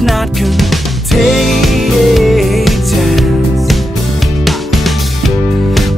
not contagious.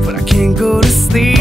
But I can't go to sleep,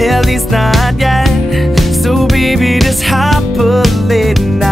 at least not yet. So baby, just hop a late night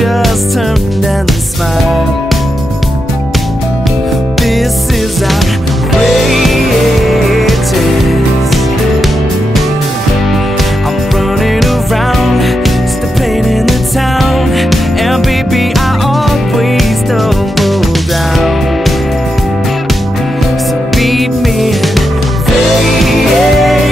just turned and smiled.